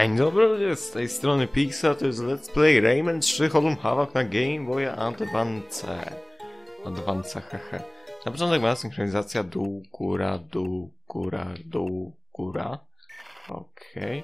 Dzień dobry, z tej strony Pixa, to jest Let's Play Rayman 3 Hollow Havoc na Game Boy Advance. Advance, hehe. Na początek ma synchronizacja dół, góra, dół, góra, dół, góra. Okej.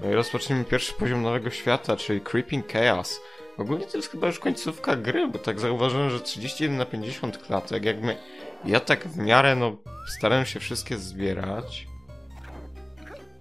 No i rozpocznijmy pierwszy poziom nowego świata, czyli Creeping Chaos. Ogólnie to jest chyba już końcówka gry, bo tak zauważyłem, że 31 na 50 klatek, jakby ja tak w miarę, no, starałem się wszystkie zbierać.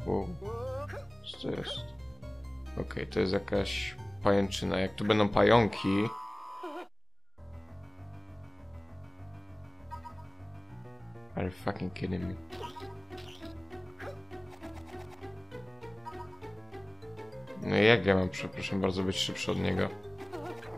Wow. Co to jest? Okej, to jest jakaś pajęczyna. Jak tu będą pająki... Are you fucking kidding me? No jak ja mam, przepraszam bardzo, być szybszy od niego?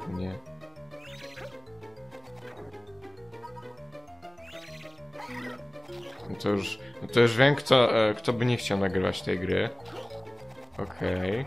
Nie. No to już, no to już wiem, kto, e, kto by nie chciał nagrywać tej gry. Okej.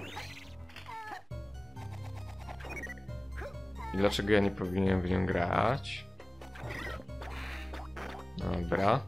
I dlaczego ja nie powinienem w nią grać? Dobra.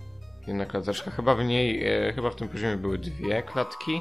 Jedna klateczka. Chyba w niej, e, chyba w tym poziomie były dwie klatki.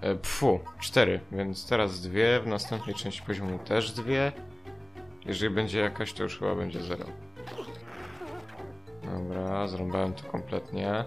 E, pfu, cztery, więc teraz dwie, w następnej części poziomu też dwie. Jeżeli będzie jakaś, to już chyba będzie zero. Dobra, zrąbałem to kompletnie.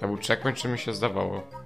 To był checkpoint, czy mi się zdawało?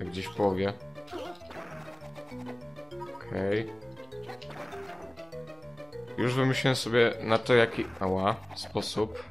Gdzieś w połowie. Okej. Już wymyśliłem sobie na to, jaki... Ała, sposób.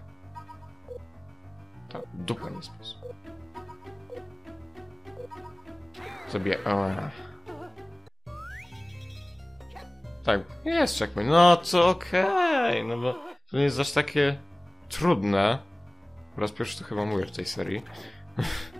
Tak, dupa nie sposób. Sobie... Ała. Tak, jest checkpoint. No to okej, no bo to nie jest aż takie trudne. Po raz pierwszy to chyba mówię w tej serii.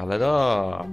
Ale dobra.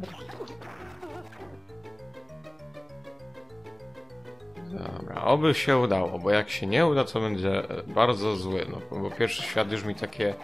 Dobra, oby się udało, bo jak się nie uda, to będzie e, bardzo zły, no bo pierwszy świat już mi takie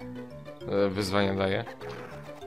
e, wyzwania daje.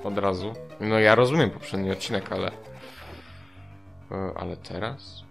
Od razu. No ja rozumiem poprzedni odcinek, ale... E, Ale teraz?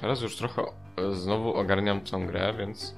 Teraz już trochę znowu ogarniam tą grę, więc...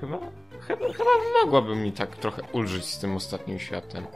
Chyba... Chyba, chyba mogłaby mi tak trochę ulżyć z tym ostatnim światem.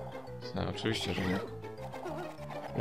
No, oczywiście, że nie.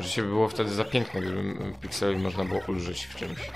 Życie by było wtedy za piękne, gdyby Pixelowi można było ulżyć w czymś.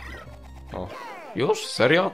O. Już? Serio?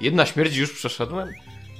Jedna śmierć już przeszedłem?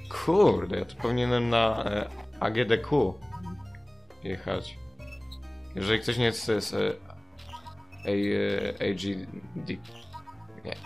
Kurde, ja to powinienem na e, AGDQ jechać. Jeżeli ktoś nie jest e, A, e, AGD... Nie,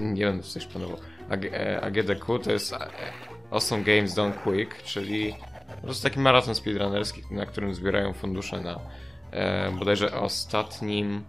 nie będę coś panował. AG, e, AGDQ to jest e, Awesome Games Done Quick, czyli po prostu taki maraton speedrunnerski, na którym zbierają fundusze na e, bodajże ostatnim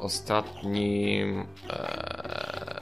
ostatnim e,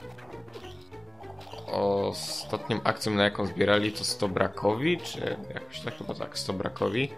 ostatnim akcją, na jaką zbierali to 100 brakowi, czy jakoś tak chyba tak, 100 brakowi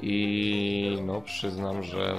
i no przyznam, że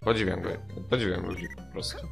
podziwiam go, podziwiam ludzi po prostu.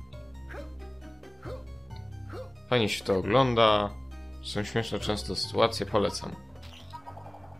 Fajnie się to ogląda, są śmieszne często sytuacje, polecam.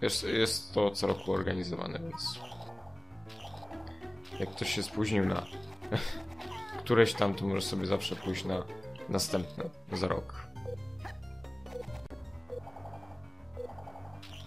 Jest, jest to co roku organizowane, więc jak ktoś się spóźnił na któreś tam, to może sobie zawsze pójść na następne za rok.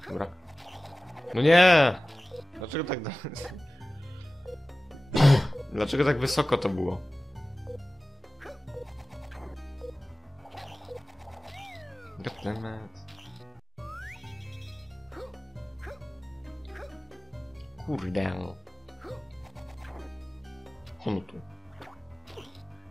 Dobra. No nie! Dlaczego tak... Dlaczego tak wysoko to było? Kurde. On tu.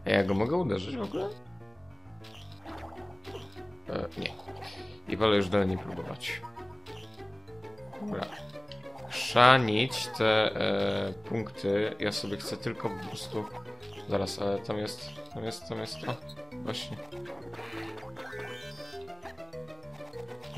A ja go mogę uderzyć w ogóle? E, nie. I wolę już dalej nie próbować. Dobra. Chrzanić te e, punkty. Ja sobie chcę tylko po prostu... Zaraz, ale tam jest... Tam jest, tam jest... O, właśnie.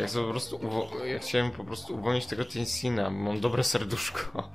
Ja chcę po prostu uwo- Ja chciałem po prostu uwolnić tego Tensina. Mam dobre serduszko.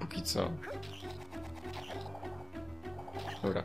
Póki co. Dobra.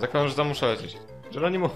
Zakładam, że tam muszę lecieć. Geronimo!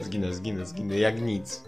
Zginę, zginę, zginę. Jak nic.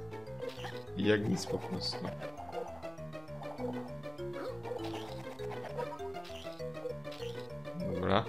Jak nic po prostu. Dobra.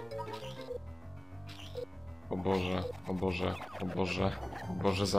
O Boże, o Boże, o Boże, Boże jest,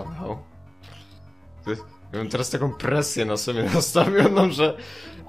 Ja teraz taką presję na sobie nastawił, no, że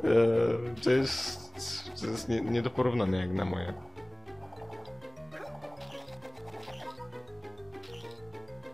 e, to jest, to jest nie, nie do porównania jak na moje.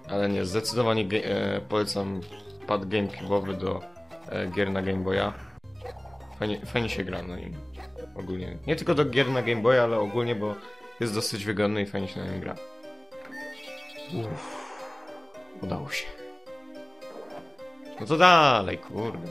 Ale nie, zdecydowanie e, polecam pad GameCube'owy do e, gier na Game Boya. Fajnie, fajnie się gra na nim. Ogólnie. Nie tylko do gier na Game Boya, ale ogólnie, bo jest dosyć wygodny i fajnie się na nim gra. Uff. Udało się. No to dalej, kurde.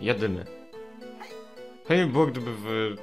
Jedyny. Fajnie by było, gdyby w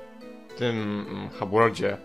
tym mm, Hubworldzie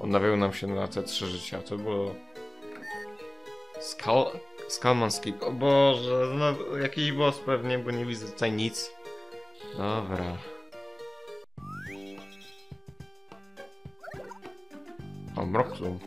odnawiały nam się na te trzy życia. To było... Skal... Skalmanski. O Boże, no jakiś boss pewnie, bo nie widzę tutaj nic. Dobra. O, Mroklu.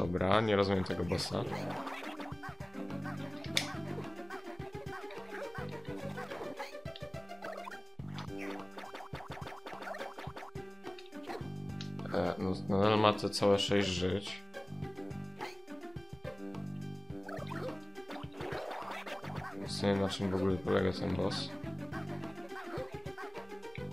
Dobra, nie rozumiem tego bossa. E, no, nadal ma te całe 6 żyć. Nie na czym w ogóle polega ten boss.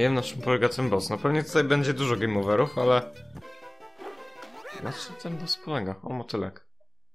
Nie wiem na czym polega ten boss. No pewnie tutaj będzie dużo game overów, ale... Na czym ten boss polega? O, motylek.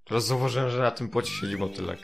Teraz zauważyłem, że na tym płocie siedzi motylek.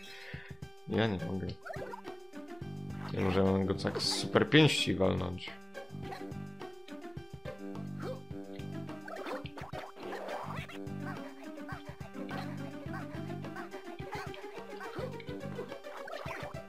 Ja nie mogę. Nie możemy go tak z super pięści walnąć.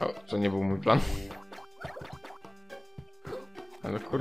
O, to nie był mój plan.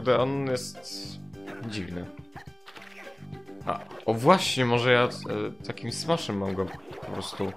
Kurde, on jest dziwny. A, o właśnie, może ja e, takim smashem mam go po prostu.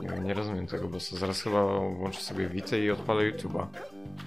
Nie nie rozumiem tego bossa. Zaraz chyba włączę sobie Witę i odpalę YouTube'a.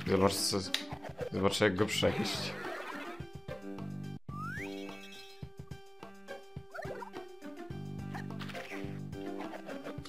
Zobacz, co, zobaczę jak go przejść.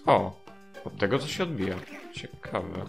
O, od tego to się odbija. Ciekawe.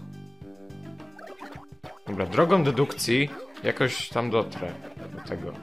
Dobra, drogą dedukcji jakoś tam dotrę do tego.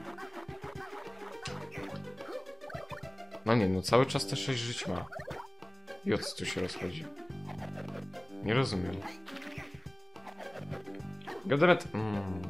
No nie, no cały czas te 6 żyć ma. I o co tu się rozchodzi? Nie rozumiem. Gadoret... Mm.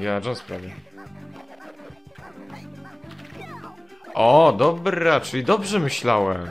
Ja Jones prawie. O, dobra, czyli dobrze myślałem.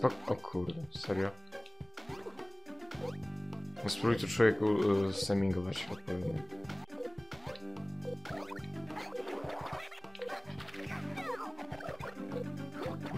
Spok... O kurde, serio? No Spróbuj tu człowieku y, semingować odpowiednio.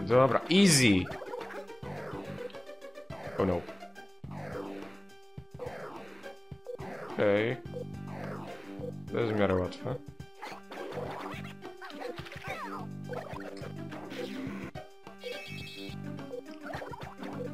Dobra, easy! Oh no. Okay. To jest w miarę łatwe.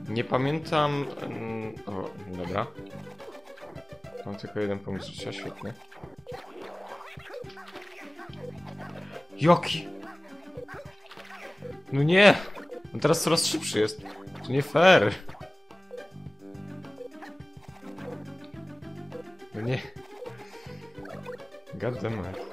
Nie pamiętam... mm, O, dobra. Mam tylko jeden punkt życia, świetnie. Joki! No nie! On teraz coraz szybszy jest. To nie fair. No nie. God damn it.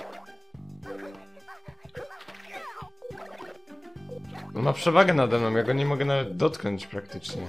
Ma przewagę nade mną, ja go nie mogę nawet dotknąć praktycznie.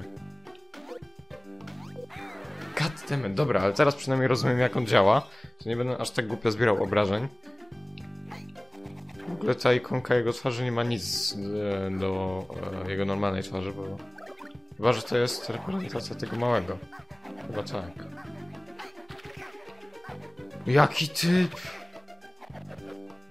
God damn it. Dobra, ale teraz przynajmniej rozumiem jak on działa. To nie będę aż tak głupio zbierał obrażeń. W ogóle ta ikonka jego twarzy nie ma nic e, do e, jego normalnej twarzy, bo... Chyba, że to jest reprezentacja tego małego. Chyba tak. Jaki typ!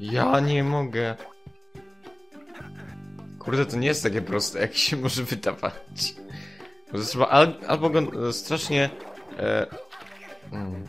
Ja nie mogę. Kurde, to nie jest takie proste, jak się może wydawać. Bo trzeba al albo go e, strasznie... E, mm.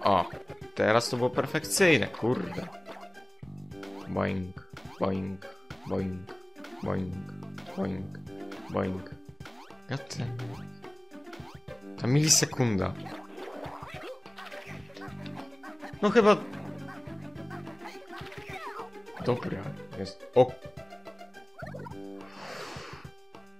O, teraz to było perfekcyjne, kurde. Boing, boing, boing, boing, boing, boing. Gaty. Ta milisekunda. No chyba... Dobra, jest. O!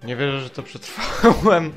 Nie wierzę, że to przetrwałem.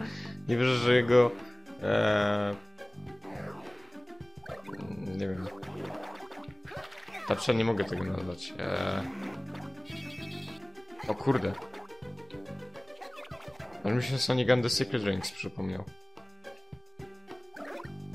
Nie wierzę, że jego. E... Nie wiem. Patrzę, nie mogę tego nazwać. E... O kurde. Ale mi się Sonic and the Secret Rings przypomniał.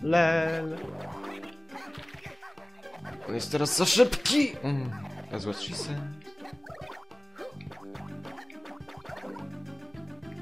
Lel. On jest teraz za szybki! Mm, that's what she said.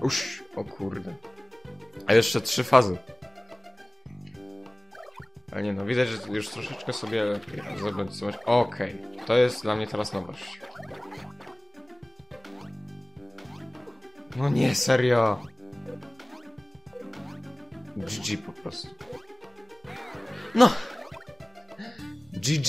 Uż, o kurde. A jeszcze trzy fazy. Ale nie no, widać, że już troszeczkę sobie lepiej zabezpieczyć. Okej, to jest dla mnie teraz nowość. No nie, serio. GG po prostu. No. GG.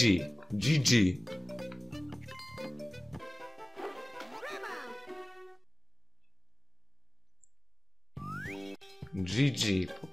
GG. Prostu.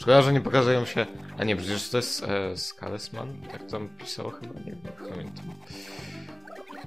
Szkoda, że nie pokazują się... A nie, przecież to jest e, Skalesman? Tak tam pisało chyba? Nie wiem, nie pamiętam.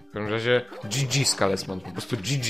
W każdym razie GG Skalesman, po prostu GG.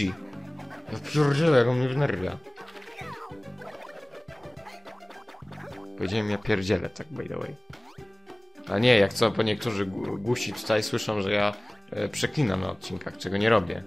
Ja pierdzielę, jak on mnie wnerwia. Powiedziałem ja pierdzielę, tak by the way. A nie, jak co, po niektórzy głusi tutaj słyszą, że ja e, przeklinam na odcinkach, czego nie robię.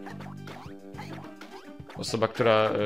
Osoba, która, e,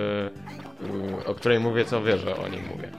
o której mówię, to wie, że o niej mówię.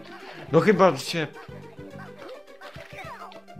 No chyba cię...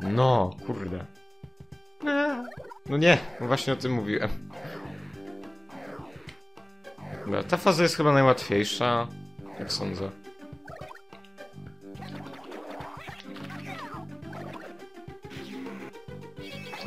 No, kurde. No nie, właśnie o tym mówiłem. Dobra, ta faza jest chyba najłatwiejsza, jak sądzę.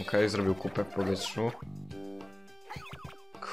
Okej, zrobił kupę w powietrzu.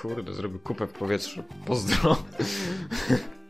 Kurde, zrobił kupę w powietrzu. Pozdro.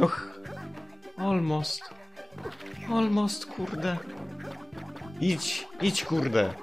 Och. Almost. Almost, kurde. Idź, idź, kurde.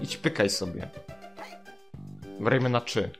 Idź, pykaj sobie. Grajmy na czy.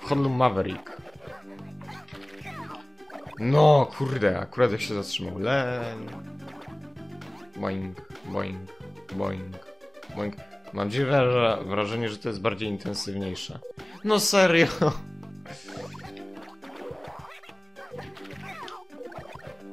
Honlu Maverick. No, kurde, akurat jak się zatrzymał. Len. Boing, boing, boing, boing. Mam dziwne że- wrażenie, że to jest bardziej intensywniejsze. No serio.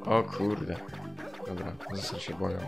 O kurde. Dobra, został się boją.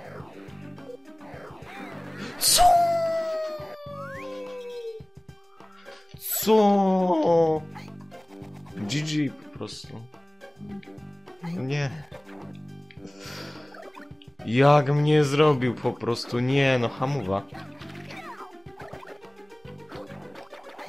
Co? Co? GG po prostu. Nie. Jak mnie zrobił po prostu? Nie, no hamuwa.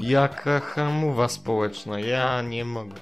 Jaka hamuwa społeczna, ja nie mogę.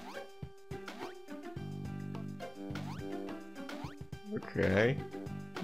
Okej.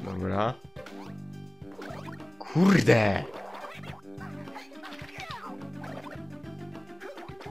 Dobra. Kurde!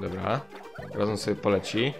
Dobra. Razem sobie poleci.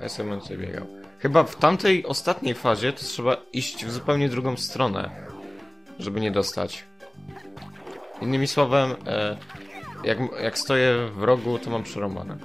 A ja sobie będę biegał. Chyba w tamtej ostatniej fazie to trzeba iść w zupełnie drugą stronę, żeby nie dostać. Innymi słowem, e, jak, jak stoję w rogu, to mam przerąbane.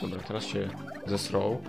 Dobra, teraz się zesrął.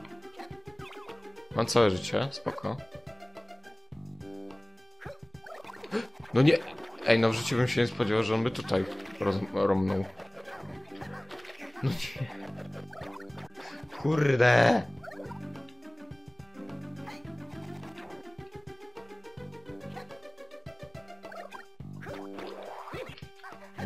Mam całe życie, spoko. No nie! Ej, no w życiu bym się nie spodziewał, że on by tutaj roz, romnął. No nie. Kurde!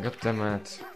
Goddammit.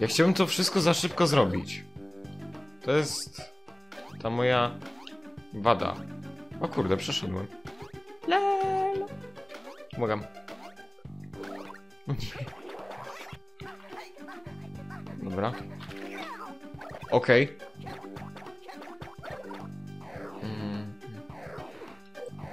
Ja chciałbym to wszystko za szybko zrobić. To jest... ta moja... wada. O kurde, przeszedłem. Lel. Pomagam. Dobra. Okej. Mm.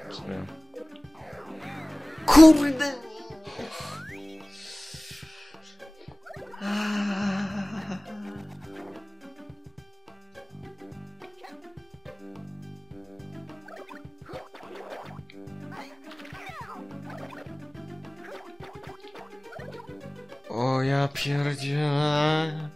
Sobie. Kurde! Pierdzielę.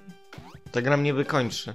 Ta gra mnie wykończy.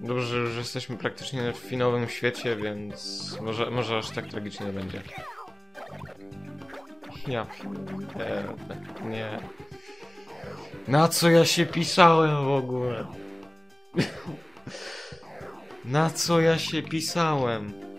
Dobrze, że jesteśmy praktycznie w finałowym świecie, więc może, może aż tak tragicznie nie będzie. Ja... pierdolę, Nie... Na co ja się pisałem w ogóle? Na co ja się pisałem?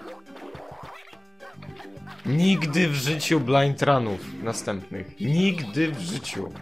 Nigdy w życiu blind runów następnych. Nigdy w życiu.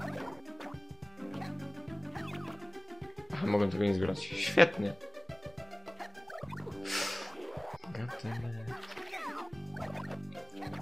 Aha, mogę tego nie zbierać. Świetnie.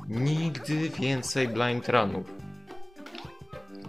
Nigdy więcej blind runów.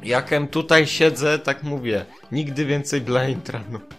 Jakem tutaj siedzę, tak mówię. Nigdy więcej blind runów.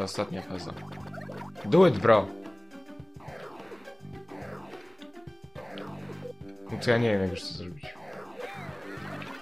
To ostatnia faza. Do it, bro! No to ja nie wiem, jak już to zrobić.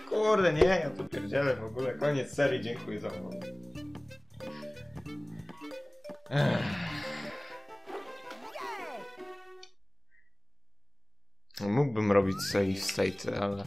Kurde, nie, ja to pierdzielę w ogóle. Koniec serii, dziękuję za uwagę. No, Mógłbym robić save state, ale...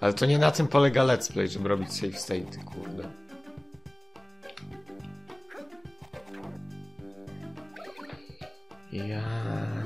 Ale to nie na tym polega let's play, żeby robić save state, kurde. Ja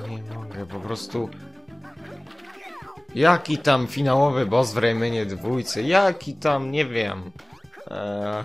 nie mogę, po prostu... Jaki tam finałowy boss w Raymanie dwójce? Jaki tam, nie wiem... E,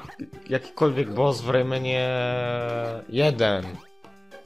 jakikolwiek boss w Raymanie 1.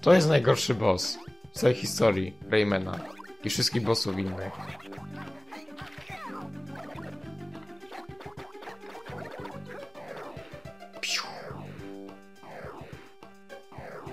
To jest najgorszy boss w całej historii Raymana i wszystkich bossów innych.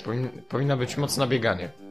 Powin, powinna być mocne bieganie.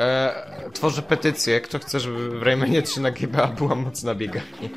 E, tworzę petycję, kto chce, żeby w Raymanie 3 na GBA była mocna bieganie.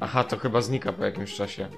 Aha, to chyba znika po jakimś czasie.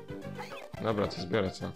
Dobra, to zbiorę co.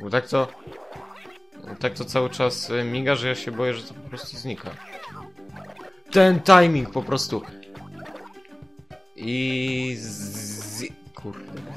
Bo tak to... Tak to cały czas y, miga, że ja się boję, że to po prostu znika. Ten timing po prostu. I... Z... Kurde.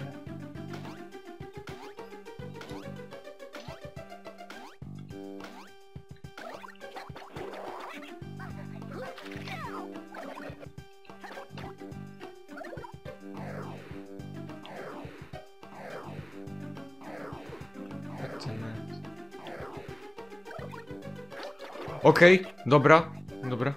Okej, dobra, dobra.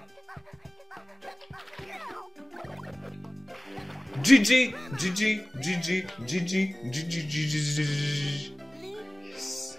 GG, GG, GG, GG, GG, GG, GG. Yes.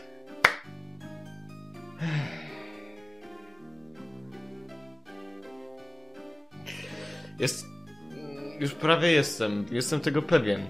Jest... Już prawie jestem, jestem tego pewien.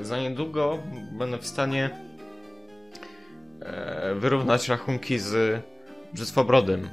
Za niedługo będę w stanie e, wyrównać rachunki z Brzytwobrodym.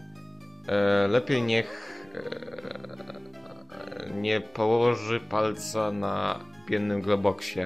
E, lepiej niech e, nie położy palca na biednym globoksie.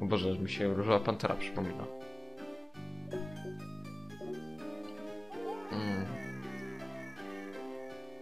O Boże, mi się Różowa Pantera przypomina. Mm.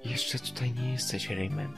Jeszcze tutaj nie jesteś, Rayman.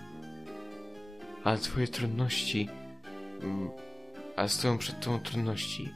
Ale twoje trudności... mm, Ale stoją przed tobą trudności.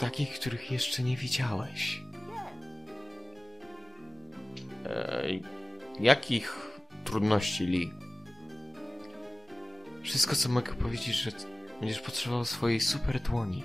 Takich, których jeszcze nie widziałeś. Jakich trudności, Lee? Wszystko, co mogę powiedzieć, że będziesz potrzebował swojej super dłoni.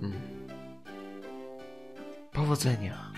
Hmm. Powodzenia.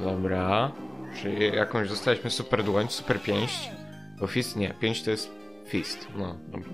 Dobra. Czyli jakąś dostaliśmy super dłoń, super pięść. Bo fist nie, pięść to jest fist. No, dobra.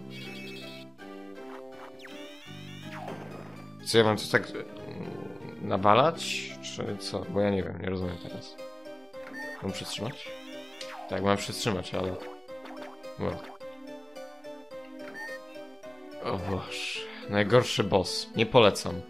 Co ja mam to tak mm, nawalać? Czy co? Bo ja nie wiem, nie rozumiem teraz. Mam przytrzymać? Tak, mam przytrzymać, ale... No. O Boże. Najgorszy boss. Nie polecam.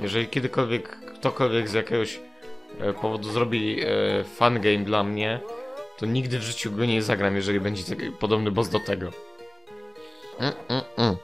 Jeżeli kiedykolwiek ktokolwiek z jakiegoś e, powodu zrobi e, fangame dla mnie, to nigdy w życiu go nie zagram, jeżeli będzie taki podobny boss do tego. Mm, mm, mm.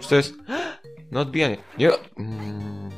Czy to jest... No odbijanie. Nie... Mm.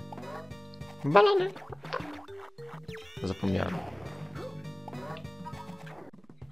Balony. Zapomniałem.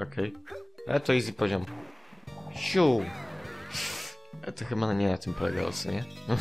Okej. Ale to easy poziom. Siu. E, To chyba nie na tym polegało, co nie?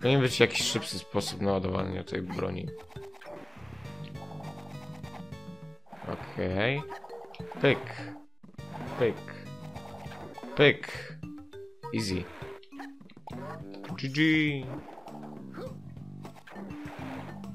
Powinien być jakiś szybszy sposób na ładowanie tej broni. Okej. Pyk. Pyk. Pyk. Easy. GG.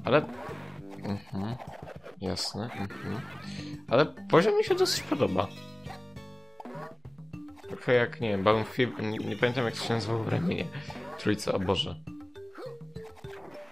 Ale... Mhm. Jasne. Mhm. Ale poziom mi się dosyć podoba. Trochę jak, nie wiem, Fib... Nie, nie pamiętam jak to się nazywało w ramienie. Trójca, o Boże.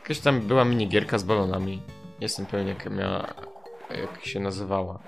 Jakaś tam była minigierka z balonami. Jestem pewien jak miała... jak się nazywała.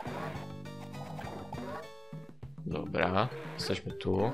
Dobra, jesteśmy tu.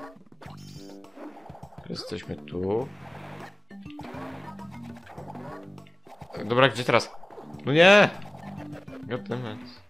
Jesteśmy tu. Dobra, gdzie teraz? No nie! Goddammit.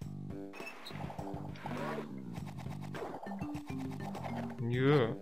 Nie.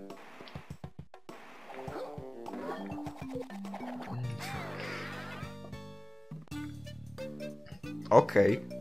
Okej.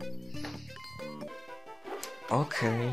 Okej.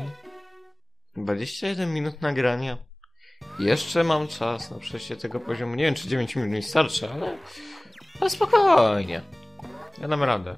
21 minut nagrania. Jeszcze mam czas na przejście tego poziomu. Nie wiem, czy 9 minut mi starczy, ale... Ale spokojnie. Ja dam radę.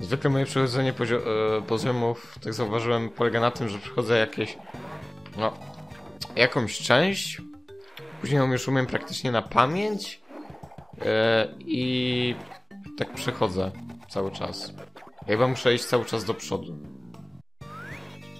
Zwykle moje przechodzenie e, poziomów, tak zauważyłem, polega na tym, że przechodzę jakieś... No... Jakąś część. Później ją już umiem praktycznie na pamięć. E, I... Tak przechodzę cały czas. Chyba muszę iść cały czas do przodu.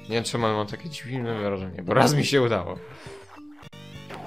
Nie wiem czemu, mam takie dziwne wrażenie, bo raz mi się udało.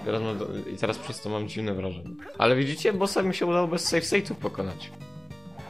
Teraz do... I teraz przez to mam dziwne wrażenie. Ale widzicie, bossa mi się udało bez save state'ów pokonać.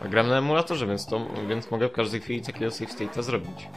A gram na emulatorze, więc, to, więc mogę w każdej chwili takiego save state'a zrobić.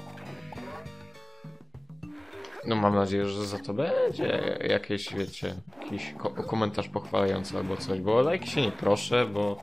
No mam nadzieję, że za to będzie jakieś, wiecie, jakiś ko komentarz pochwalający albo coś, bo lajki się nie proszę, bo...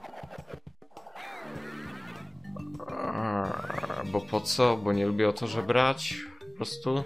Bo po co? Bo nie lubię o to żebrać. Po prostu.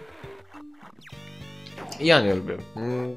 Ja nie lubię. Mm.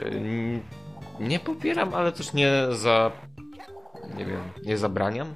Ym, Nie popieram, ale też nie za. Nie wiem, nie zabraniam.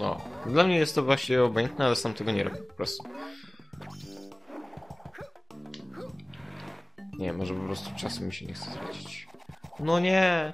No. Dla mnie jest to właśnie obojętne, ale sam tego nie robię po prostu. Nie, może po prostu czasu mi się nie chce tracić. No nie!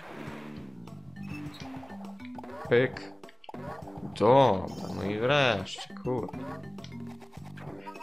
Pyk. Dobra, no i wreszcie, kurde.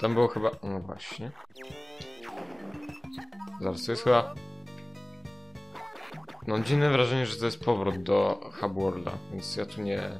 Tam było chyba... No właśnie. Zaraz, to jest chyba... No dziwne wrażenie, że to jest powrót do Hubworlda, więc ja tu nie...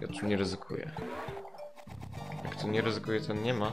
Ja tu nie ryzykuję. Jak tu nie ryzykuję, to nie ma.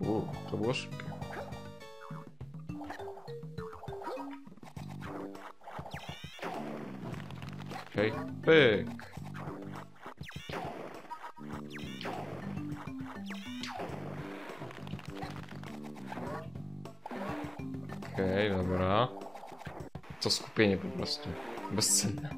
Uuu, to było szybkie. Okej, okay. pyk. Okej, okay, dobra. To skupienie po prostu. Bezcenne.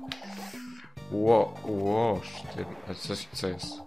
Ło, ło, sztyl. A coś, co jest?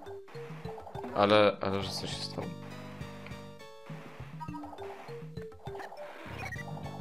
Ale, ale że coś się stało.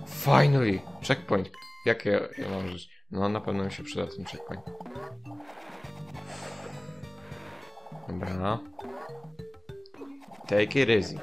Finally! Checkpoint. Jakie ja mam żyć? No, na pewno mi się przyda ten checkpoint. Dobra. Take it easy.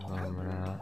Dobra.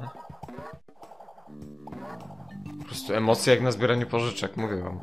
Po prostu emocje jak na zbieraniu pożyczek, mówię wam.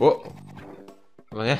O! No nie?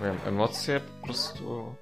Miałem emocje po prostu...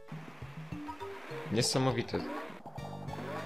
Niesamowite.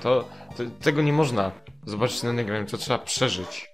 To, to... Tego nie można zobaczyć na nagraniu, to trzeba przeżyć.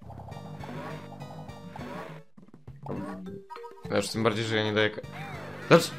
Już tym bardziej, że ja nie daję... Znaczy...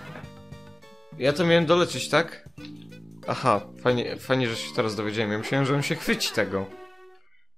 Ja to miałem dolecieć, tak? Aha, fajnie, fajnie, że się teraz dowiedziałem. Ja myślałem, że on się chwyci tego.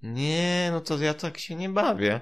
Nie, no to ja tak się nie bawię.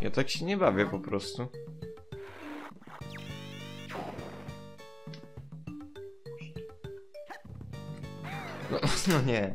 Ja tak się nie bawię po prostu. No, nie.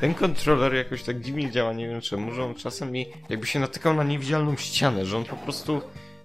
Ten kontroler jakoś tak dziwnie działa, nie wiem czemu, że on czasem jakby się natykał na niewidzialną ścianę, że on po prostu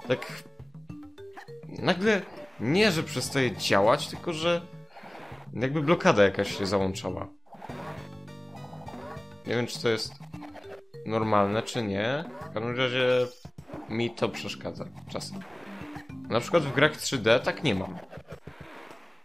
tak nagle nie, że przestaje działać, tylko że jakby blokada jakaś się załączała. Nie wiem, czy to jest normalne, czy nie. W każdym razie mi to przeszkadza czasem. Na przykład w grach 3D tak nie mam.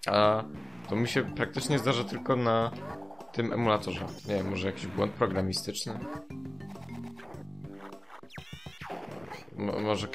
A to mi się praktycznie zdarza tylko na tym emulatorze. Nie wiem, może jakiś błąd programistyczny? Mo może...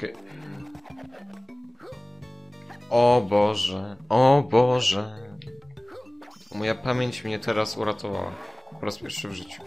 O Boże, o Boże. Moja pamięć mnie teraz uratowała. Po raz pierwszy w życiu.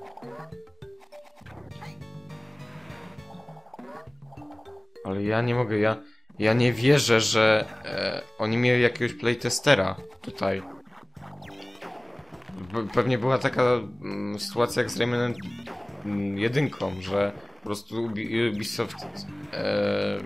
Ale ja nie mogę, ja... Ja nie wierzę, że e, oni mieli jakiegoś playtestera tutaj. Pe- Pewnie była taka mm, sytuacja jak z Raymanem mm, jedynką, że po prostu Ubi- Ubisoft e,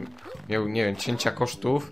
miał, nie wiem, cięcia kosztów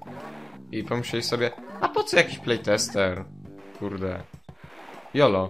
i pomyśleli sobie, a po co jakiś playtester? Kurde. Jolo.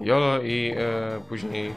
Jolo i e, później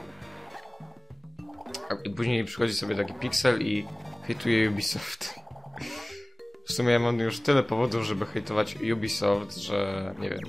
a, później przychodzi sobie taki pixel i hejtuje Ubisoft. Sumie ja mam już tyle powodów, żeby hejtować Ubisoft, że nie wiem.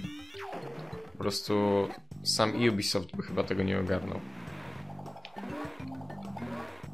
Po prostu sam Ubisoft by chyba tego nie ogarnął.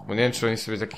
Bo nie wiem, czy oni sobie tak,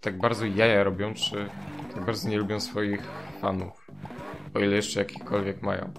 tak bardzo jaja robią, czy tak bardzo nie lubią swoich fanów. O ile jeszcze jakichkolwiek mają.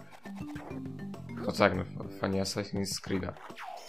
No tak, no, fani Assassin's Creed'a.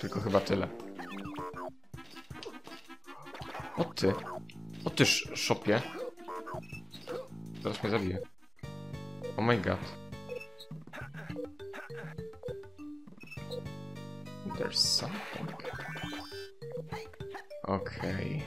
Tylko chyba tyle. O ty. O ty, sz- szopie. Zaraz mnie zabije. Oh my god. There's something. Okej.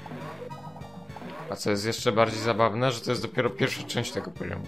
A co jest jeszcze bardziej zabawne, że to jest dopiero pierwsza część tego poziomu.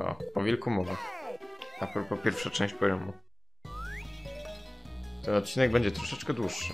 O, o wilku mowa. A propos pierwsza część poziomu. Ten odcinek będzie troszeczkę dłuższy.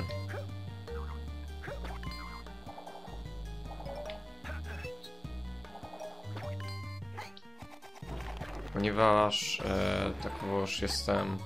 Ponieważ e, takowoż jestem...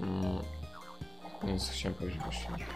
Mm, co chciałem powiedzieć właściwie.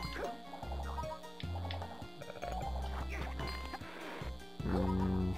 E, mm,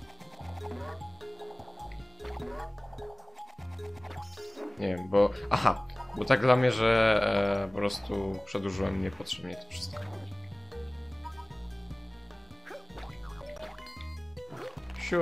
nie wiem, bo... Aha! Bo tak dla mnie, że e, po prostu przedłużyłem niepotrzebnie to wszystko. Siu.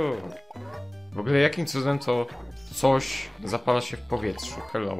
W ogóle jakim cudem to coś zapala się w powietrzu? Hello.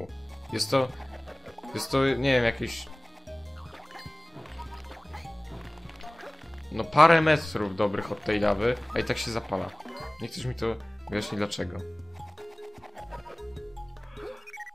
Jest to... Jest to, nie wiem, jakieś... No parę metrów dobrych od tej lawy, a i tak się zapala. Nie chcesz mi to wyjaśnić dlaczego.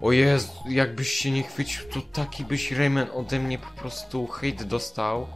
O Jezu, jakbyś się nie chwycił, to taki byś Rayman ode mnie po prostu hejt dostał.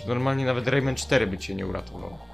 Że normalnie nawet Rayman 4 by cię nie uratował.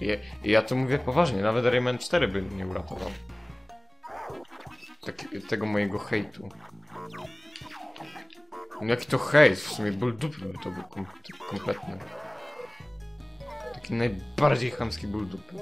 I ja to mówię poważnie, nawet Rayman 4 by nie uratował. Tak, tego mojego hejtu. No jaki to hejt, w sumie ból dupy by to był kom kompletny. Taki najbardziej chamski ból dupy.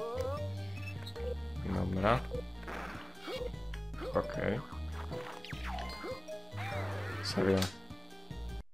Dobra. Okej. Serio.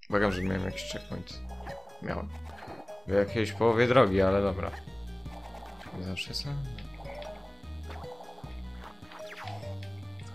Błagam, że miałem jakiś checkpoint. Miałem. W jakiejś połowie drogi, ale dobra. Zawsze sam.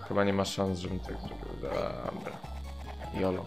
Chyba nie ma szans, żebym tak zrobił. Dobra. Jolo.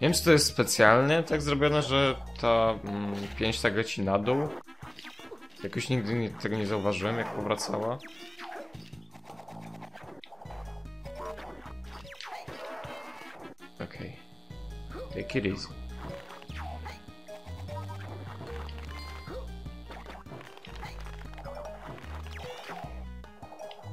Nie wiem, czy to jest specjalnie tak zrobione, że ta mm, pięść tak leci na dół. Jakoś nigdy nie, tego nie zauważyłem, jak powracała. Okej. Take it easy.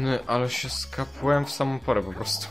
Ojeny, ale się skapłem w samą porę po prostu.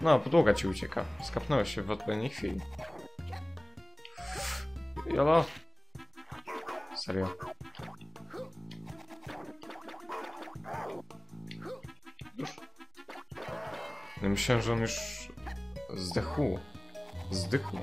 No, podłoga ci ucieka. Skapnąłeś się w odpowiedniej chwili. Jolo? Serio. Już? No myślałem, że on już zdechł. Zdychł.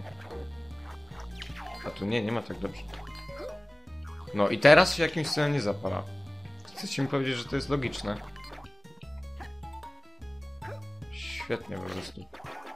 A tu nie, nie ma tak dobrze. No i teraz się jakimś cudem nie zapala. Chcecie mi powiedzieć, że to jest logiczne? Świetnie po prostu.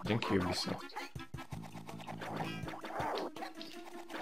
Dzięki Ubisoft.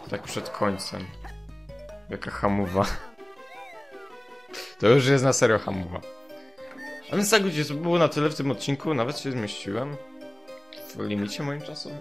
Tak przed końcem. Jaka hamuwa. To już jest na serio hamuwa. A więc tak ludzie, to było na tyle w tym odcinku. Nawet się zmieściłem. W limicie moim czasowym.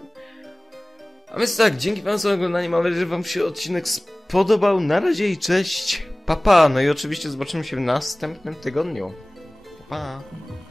A więc tak, dzięki wam za oglądanie. Mam nadzieję, że wam się odcinek spodobał. Na razie i cześć. Pa, pa. No i oczywiście zobaczymy się w następnym tygodniu. Pa. pa.